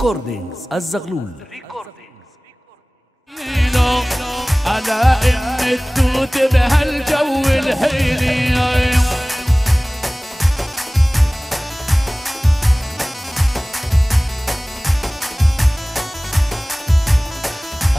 ريكوردينجز الزغلول على إم التوت بهالجو الحيلي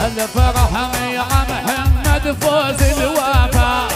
الفرح يا محمد فوز الوفا.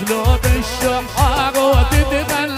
قلوب الشحار وتتغنى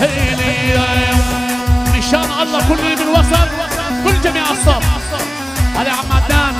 الحيلي نشان الله كل اللي بالوسط كل جميع الصف. على عمدان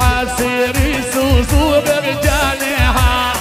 عسيري سوسو برجالها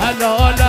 هلولا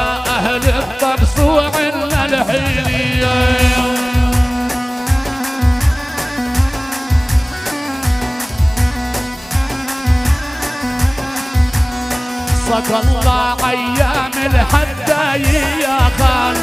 صدق الله أيام الحداي يا خان.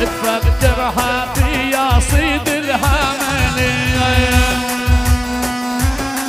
تفكرها يا صيد الهاملي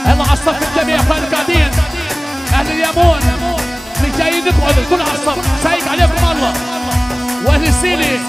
الله على الصف الجميع أخوان القاعدين. أهل اليمون اللي جايين نقعد الكل الصف. سايق عليكم الله. وأهل السيلي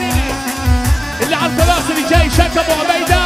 اللي على الكراسي اللي جاي شك أبو عبيدة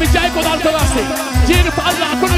مش جاي يقعد على الكراسي جينا نطلع كل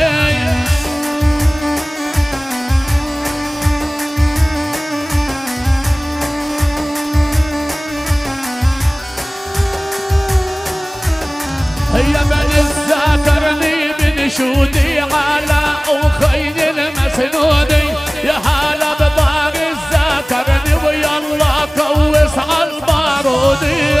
Hadi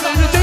I'm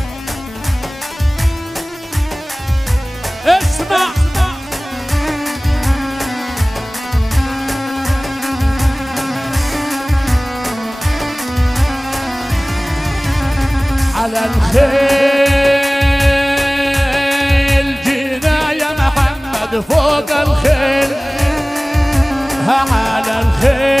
على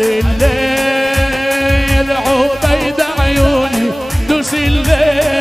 الليل عبيد عيوني دوس الليل.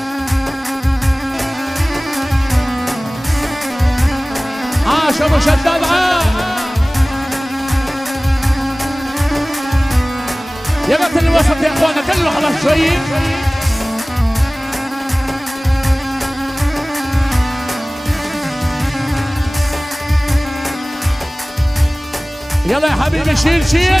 يلا يا حبيبي شيل شيل.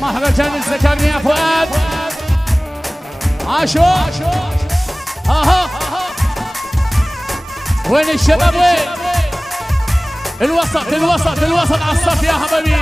مهرجان الزكريا يا فؤاد. عاشو. ها ها. وين الشباب؟ وين؟ الوسط الوسط الوسط على الصف يا حبيبي.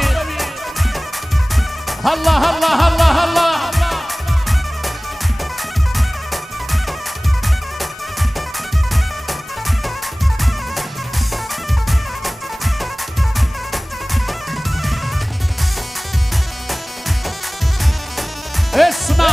الله الله الله الله اسمع.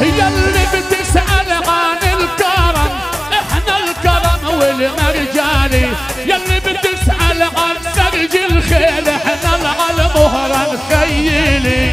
هي اللي بتسأل عن الكرم. إحنا الكرم والمرجاني يلي بتسأل عن سرج الخيل. إحنا على مهرة الخيلي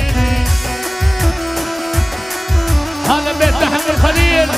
هذا بيت أحمد الخليل.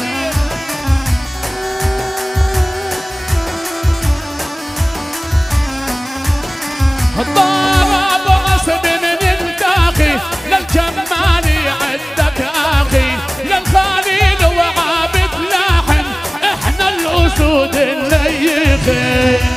إحنا الاسود الليخي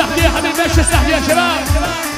السحب يا حبيبي مشي السحب يا شباب.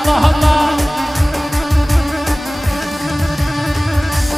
الله الله.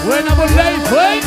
وين أبو الليث؟ وين؟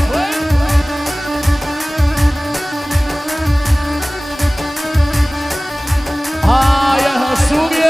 آه يا هسوقي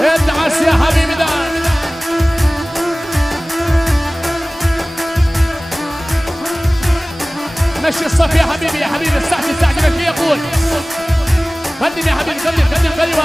ادعس إيه يا حبيبي ده؟ مشي الصف يا حبيبي يا حبيبي السعد استعجل فيه يقول؟ قدم يا حبيبي قدم قدم قدم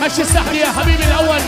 ماشي السحب يا حبيبي الأول.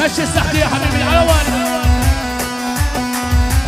مشي السحر يا حبيبي الأول.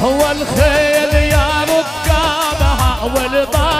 هو الخيل يا ركابها والبار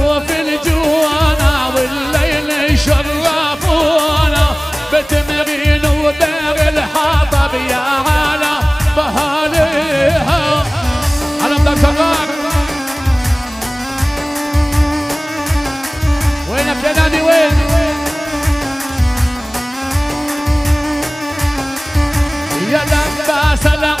Yalamba, Salam.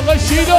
غشيدو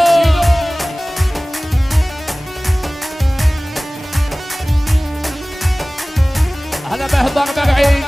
هلا بهضر بعيد.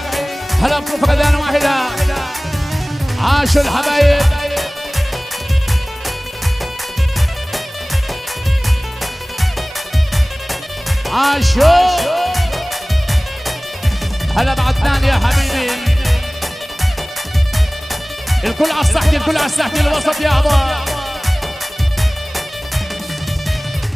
هلا بكل فقدان واحدة. عاشوا الحبايب. عاشوا. هلا بعدنان يا حبيبي. الكل على الصحتي الكل على الصحتي الوسط يا عمر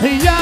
Yeah.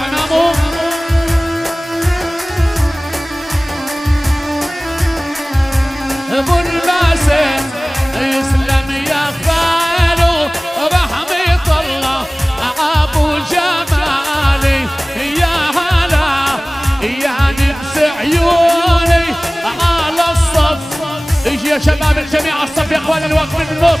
اخواننا الواقفين في النص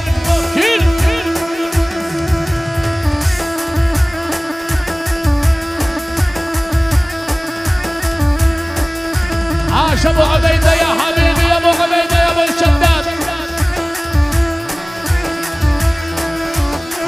عاش أبو عبيدة يا حبيبي يا أبو عبيدة يا أبو الشداد.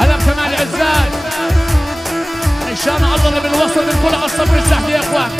هلا كمال عزاد إن شاء الله بالوسط الكل على الصف يا إخوان.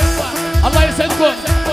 الله يسعدكم.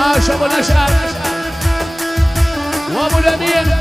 عاش أبو نشأة وأبو الامين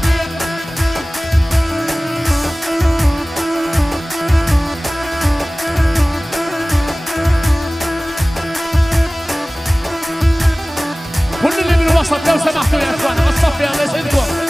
كل اللي من الوسط لو سمحتوا يا إخوان الصف يا الله يسعدكم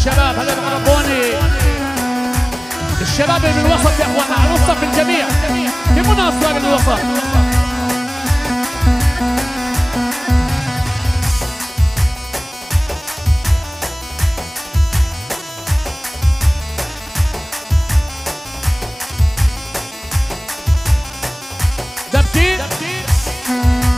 هلا بالشباب هلا بعربوني الشباب من الوسط يا اخوانا على الصف الجميع. في مناصره من